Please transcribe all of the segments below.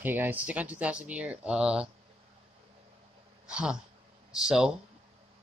Hey guys, stick on 2000 here. Uh, huh. So,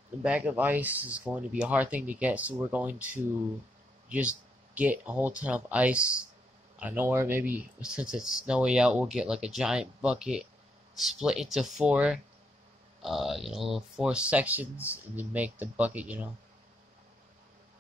the bag of ice is going to be a hard thing to get, so we're going to just get a whole ton of ice out of nowhere. Maybe since it's snowy out, we'll get like a giant bucket, split into four, uh, you know, four sections, and then make the bucket, you know,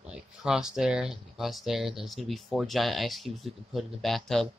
like across there, across there. There's gonna be four giant ice cubes we can put in the bathtub,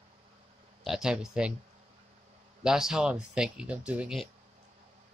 that type of thing. That's how I'm thinking of doing it.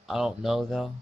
I don't know though.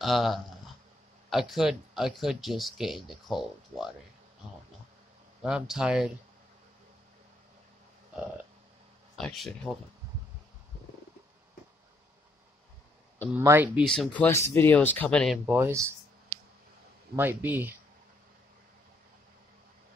Uh, I could I could just get into cold water. I don't know, but I'm tired. Uh, actually, hold on. There might be some quest videos coming in, boys. Might be.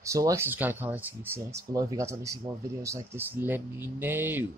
So like, subscribe, comment, and see links below. If you guys want to see more videos like this, let me know.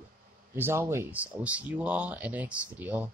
As always, I will see you all in the next video.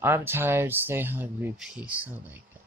I'm tired, stay hungry, peace. Oh my god.